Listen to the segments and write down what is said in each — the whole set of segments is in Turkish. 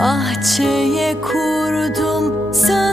Bahçeye kurdum sen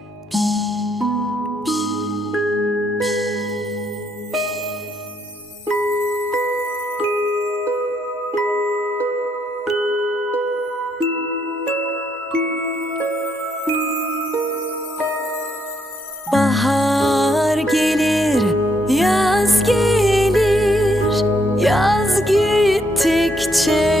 Yaz gittikçe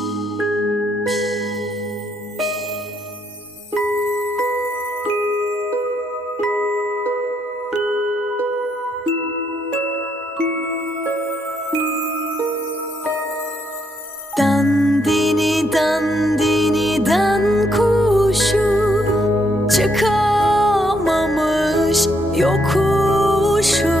kuşu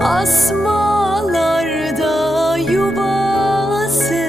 asmalarda yuvası.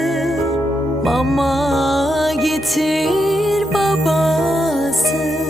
Mama getir babası.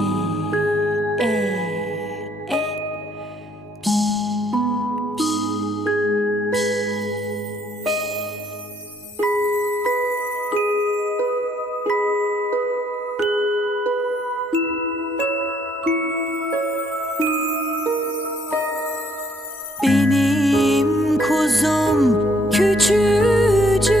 Küçücük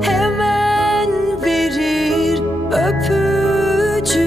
hemen verir öpücük.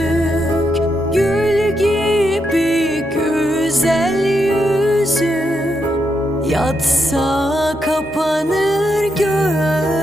Gül gibi güzel yüzü Yatsa kapanır göz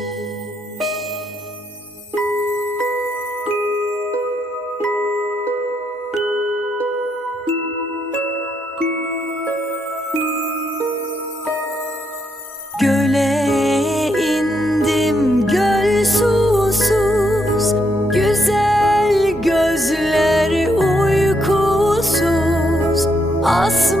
Asma